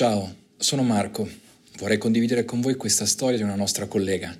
Ciao, sono Marco. Vorrei condividere con voi questa storia di una nostra collega.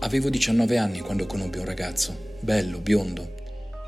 Avevo 19 anni quando conobbi un ragazzo, bello, biondo,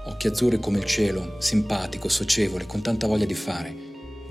occhi azzurri come il cielo, simpatico, socievole, con tanta voglia di fare.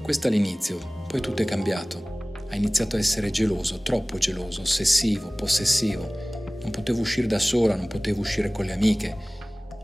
Questo all'inizio, poi tutto è cambiato. Ha iniziato a essere geloso, troppo geloso, ossessivo, possessivo. Non potevo uscire da sola, non potevo uscire con le amiche,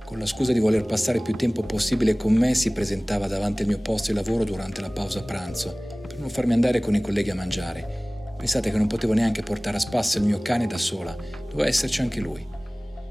con la scusa di voler passare più tempo possibile con me, si presentava davanti al mio posto di lavoro durante la pausa pranzo, per non farmi andare con i colleghi a mangiare. Pensate che non potevo neanche portare a spasso il mio cane da sola, doveva esserci anche lui.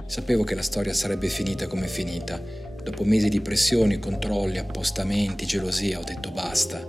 Sapevo che la storia sarebbe finita come finita. Dopo mesi di pressioni, controlli, appostamenti, gelosia, ho detto basta.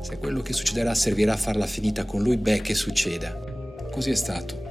Se quello che succederà servirà a farla finita con lui, beh, che succeda. Così è stato.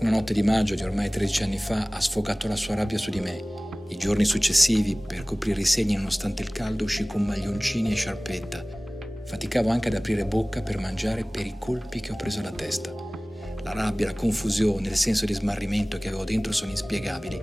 Una notte di maggio di ormai 13 anni fa ha sfocato la sua rabbia su di me i giorni successivi, per coprire i segni nonostante il caldo, uscì con maglioncini e sciarpetta. Faticavo anche ad aprire bocca per mangiare per i colpi che ho preso alla testa. La rabbia, la confusione, il senso di smarrimento che avevo dentro sono inspiegabili.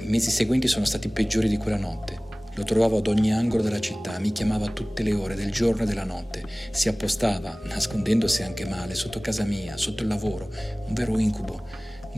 I mesi seguenti sono stati peggiori di quella notte. Lo trovavo ad ogni angolo della città, mi chiamava a tutte le ore del giorno e della notte. Si appostava, nascondendosi anche male, sotto casa mia, sotto il lavoro. Un vero incubo.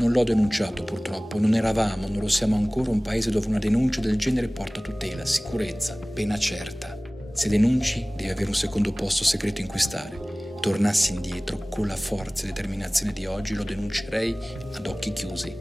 Non l'ho denunciato purtroppo, non eravamo, non lo siamo ancora un paese dove una denuncia del genere porta tutela, sicurezza, pena certa. Se denunci devi avere un secondo posto segreto in cui stare. Tornassi indietro con la forza e determinazione di oggi lo denuncerei ad occhi chiusi.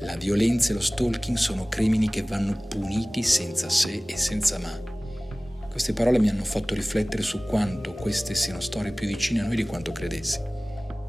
La violenza e lo stalking sono crimini che vanno puniti senza se e senza ma. Queste parole mi hanno fatto riflettere su quanto queste siano storie più vicine a noi di quanto credessi.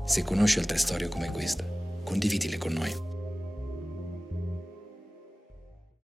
Se conosci altre storie come questa, condividile con noi.